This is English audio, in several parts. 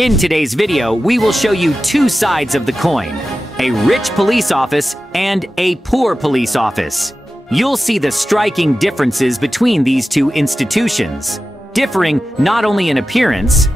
In today's video, we will show you two sides of the coin, a rich police office and a poor police office. You'll see the striking differences between these two institutions, differing not only in appearance,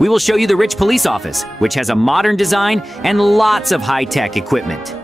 we will show you the rich police office, which has a modern design and lots of high-tech equipment.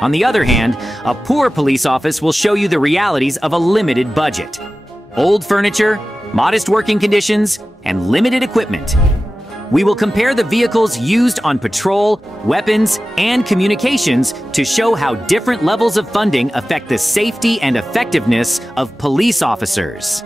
On the other hand, a poor police office will show you the realities of a limited budget. Old furniture, modest working conditions, and limited equipment. We will compare the vehicles used on patrol, weapons, and communications to show how different levels of funding affect the safety and effectiveness of police officers.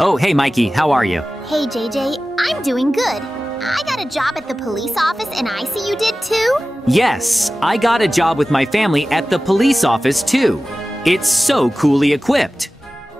Oh, hey Mikey, how are you? Hey JJ, I'm doing good. I got a job at the police office and I see you did too? Yes, I got a job with my family at the police office too. It's so coolly equipped.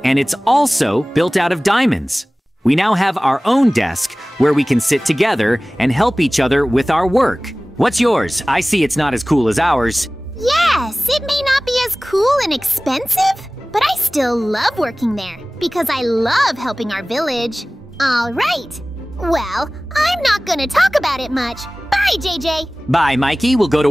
And it's also built out of diamonds. We now have our own desk where we can sit together and help each other with our work. What's yours? I see it's not as cool as ours. Yes, it may not be as cool and expensive, but I still love working there because I love helping our village. All right. Well, I'm not gonna talk about it much. Bye, JJ. Bye, Mikey. We'll go to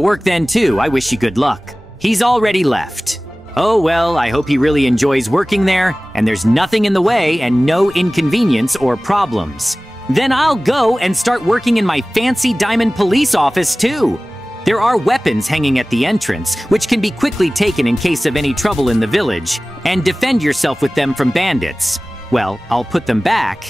work then too. I wish you good luck. He's already left. Oh well, I hope he really enjoys working there, and there's nothing in the way and no inconvenience or problems. Then I'll go and start working in my fancy diamond police office too. There are weapons hanging at the entrance, which can be quickly taken in case of any trouble in the village, and defend yourself with them from bandits. Well, I'll put them back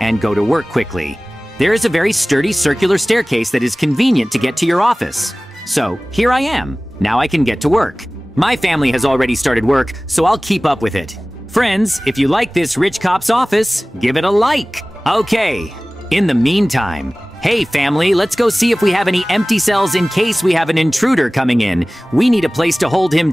and go to work quickly. There is a very sturdy circular staircase that is convenient to get to your office. So, here I am. Now I can get to work. My family has already started work, so I'll keep up with it. Friends, if you like this rich cop's office, give it a like. Okay, in the meantime, hey family, let's go see if we have any empty cells in case we have an intruder coming in. We need a place to hold him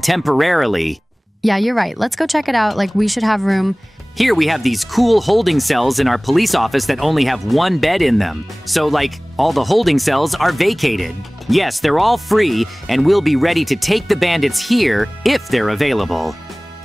temporarily. Yeah, you're right. Let's go check it out. Like, we should have room. Here we have these cool holding cells in our police office that only have one bed in them. So, like, all the holding cells are vacated. Yes, they're all free, and we'll be ready to take the bandits here if they're available.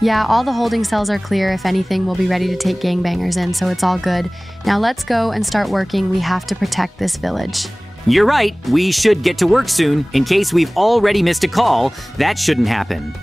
Yeah, all the holding cells are clear. If anything, we'll be ready to take gangbangers in, so it's all good. Now let's go and start working. We have to protect this village. You're right, we should get to work soon. In case we've already missed a call, that shouldn't happen.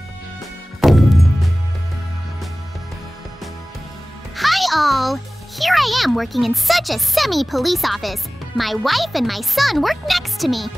Hi, all. Here I am working in such a semi police office. My wife and my son work next to me.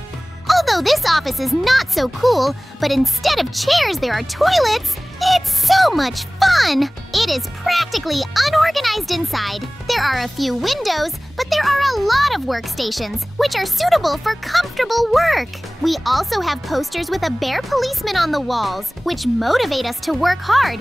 Although this office is not so cool, but instead of chairs, there are toilets, it's so much fun! It is practically unorganized inside. There are a few windows, but there are a lot of workstations, which are suitable for comfortable work. We also have posters with a bear policeman on the walls, which motivate us to work hard.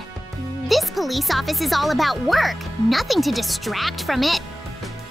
This police office is all about work, nothing to distract from it.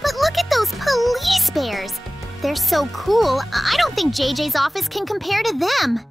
But look at those police bears! They're so cool, I don't think JJ's office can compare to them.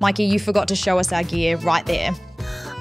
Mikey, you forgot to show us our gear right there.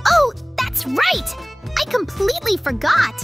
Oh, that's right! I completely forgot!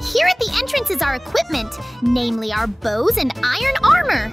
Here at the entrance is our equipment, namely our bows and iron armor.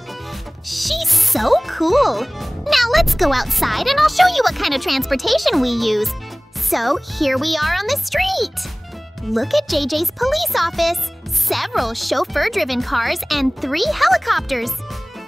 She's so cool! Now let's go outside and I'll show you what kind of transportation we use. So here we are on the street. Look at JJ's police office several chauffeur-driven cars and three helicopters.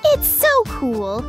It's so cool.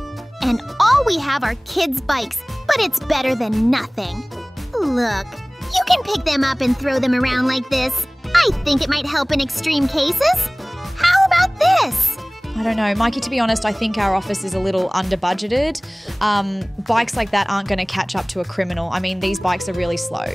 And all we have are kids' bikes, but it's better than nothing. Look, you can pick them up and throw them around like this. I think it might help in extreme cases. How about this? I don't know, Mikey. To be honest, I think our office is a little under budgeted. Um, bikes like that aren't going to catch up to a criminal. I mean, these bikes are really slow.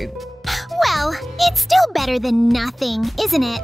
Well, it's still better than nothing, isn't it?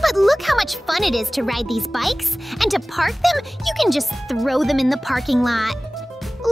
But look how much fun it is to ride these bikes. And to park them, you can just throw them in the parking lot.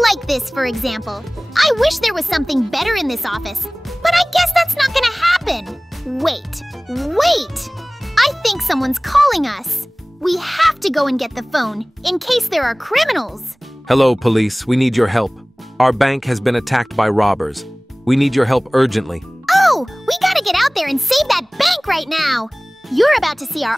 Like this, for example. I wish there was something better in this office, but I guess that's not gonna happen. Wait, wait! I think someone's calling us. We have to go and get the phone, in case there are criminals. Hello, police. We need your help. Our bank has been attacked by robbers. We need your help urgently. Oh, we gotta get out there and save that bank right now! You're about to see our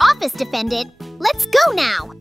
office defended. Let's go now.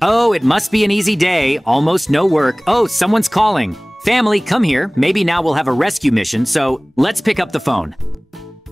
Oh, it must be an easy day. Almost no work. Oh, someone's calling. Family, come here. Maybe now we'll have a rescue mission, so let's pick up the phone.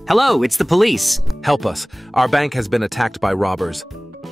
Hello, it's the police. Help us. Our bank has been attacked by robbers.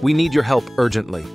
We need your help urgently.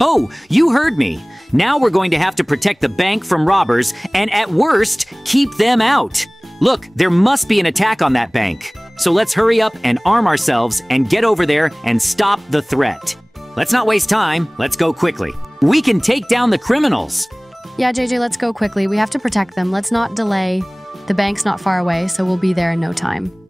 Oh, you heard me. Now we're going to have to protect the bank from robbers and, at worst, keep them out. Look, there must be an attack on that bank. So let's hurry up and arm ourselves and get over there and stop the threat. Let's not waste time. Let's go quickly. We can take down the criminals. Yeah, JJ, let's go quickly. We have to protect them. Let's not delay. The bank's not far away, so we'll be there in no time.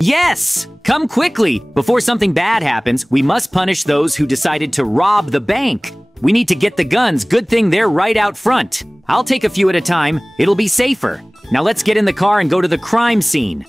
Yes! Come quickly! Before something bad happens, we must punish those who decided to rob the bank. We need to get the guns. Good thing they're right out front. I'll take a few at a time. It'll be safer. Now let's get in the car and go to the crime scene.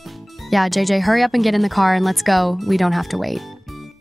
Yeah, JJ, hurry up and get in the car and let's go. We don't have to wait.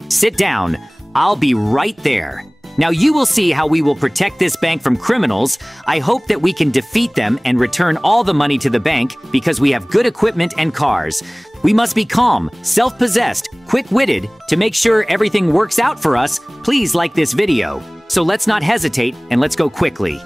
Sit down. I'll be right there. Now you will see how we will protect this bank from criminals. I hope that we can defeat them and return all the money to the bank because we have good equipment and cars. We must be calm, self-possessed, quick-witted to make sure everything works out for us. Please like this video. So let's not hesitate and let's go quickly.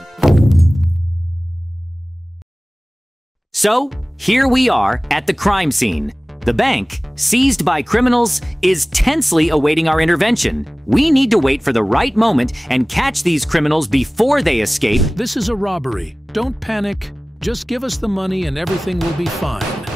So, here we are at the crime scene. The bank, seized by criminals, is tensely awaiting our intervention. We need to wait for the right moment and catch these criminals before they escape. This is a robbery. Don't panic. Just give us the money and everything will be fine.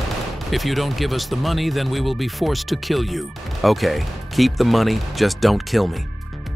If you don't give us the money, then we will be forced to kill you. Okay, keep the money, just don't kill me.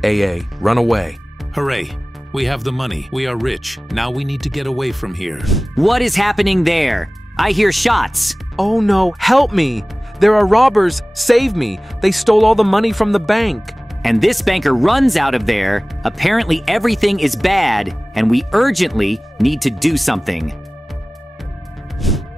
AA, run away. Hooray! We have the money. We are rich. Now we need to get away from here. What is happening there? I hear shots. Oh no, help me! There are robbers! Save me! They stole all the money from the bank! And this banker runs out of there. Apparently, everything is bad, and we urgently need to do something.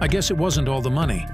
I guess it wasn't all the money.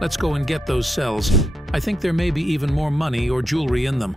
Let's go and get those cells. I think there may be even more money or jewelry in them.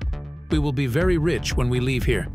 We will be very rich when we leave here.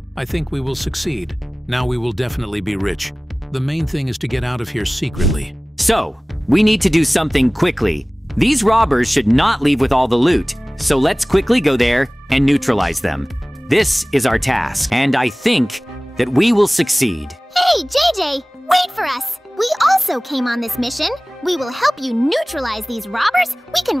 I think we will succeed. Now we will definitely be rich. The main thing is to get out of here secretly. So, we need to do something quickly. These robbers should not leave with all the loot, so let's quickly go there and neutralize them. This is our task, and I think that we will succeed. Hey, JJ, wait for us. We also came on this mission. We will help you neutralize these robbers. We can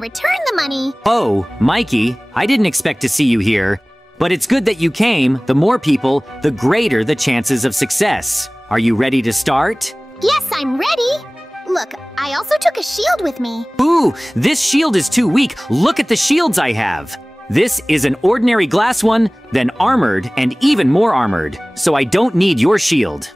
return the money. Oh, Mikey, I didn't expect to see you here. But it's good that you came. The more people, the greater the chances of success. Are you ready to start? Yes, I'm ready. Look, I also took a shield with me. Ooh, this shield is too weak. Look at the shields I have. This is an ordinary glass one, then armored and even more armored, so I don't need your shield.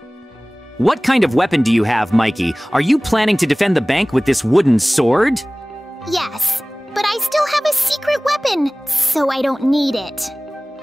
What kind of weapon do you have, Mikey? Are you planning to defend the bank with this wooden sword? Yes, but I still have a secret weapon, so I don't need it.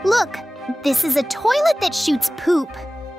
Look, this is a toilet that shoots poop.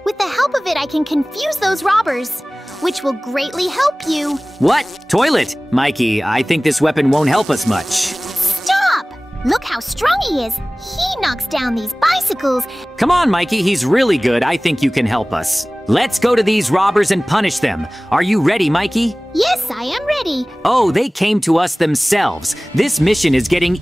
With the help of it, I can confuse those robbers, which will greatly help you. What? Toilet? Mikey, I think this weapon won't help us much. Stop! Look how strong he is. He knocks down these bicycles. Come on, Mikey, he's really good. I think you can help us. Let's go to these robbers and punish them. Are you ready, Mikey? Yes, I am ready. Oh, they came to us themselves. This mission is getting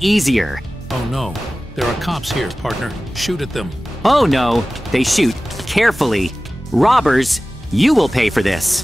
easier. Oh no, there are cops here, partner. Shoot at them. Oh no, they shoot. Carefully. Robbers, you will pay for this.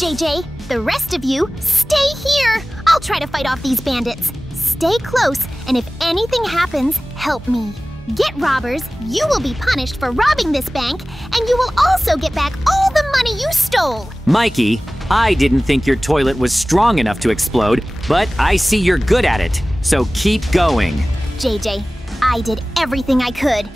JJ, the rest of you, stay here. I'll try to fight off these bandits. Stay close, and if anything happens, help me. Get robbers, you will be punished for robbing this bank, and you will also get back all the money you stole. Mikey, I didn't think your toilet was strong enough to explode, but I see you're good at it. So keep going. JJ, I did everything I could.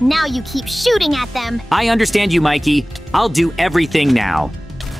Now you keep shooting at them. I understand you, Mikey. I'll do everything now.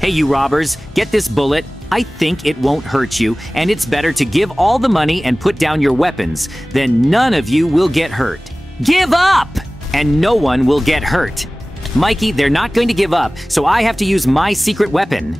Hey, you robbers, get this bullet. I think it won't hurt you, and it's better to give all the money and put down your weapons. Then none of you will get hurt. Give up! And no one will get hurt. Mikey, they're not going to give up, so I have to use my secret weapon.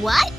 What?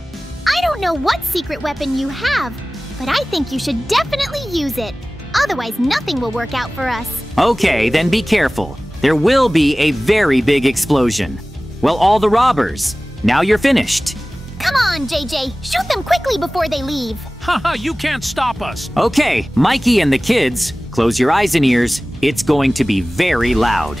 I don't know what secret weapon you have, but I think you should definitely use it. Otherwise, nothing will work out for us. Okay, then be careful. There will be a very big explosion. Well, all the robbers, now you're finished. Come on, JJ, shoot them quickly before they leave. Haha, you can't stop us. Okay, Mikey and the kids, close your eyes and ears. It's going to be very loud.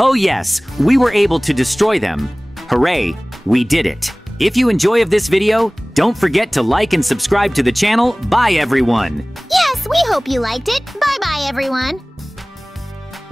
Oh, yes, we were able to destroy them. Hooray! We did it. If you enjoy of this video, don't forget to like and subscribe to the channel. Bye everyone! Yes, we hope you liked it. Bye bye, everyone.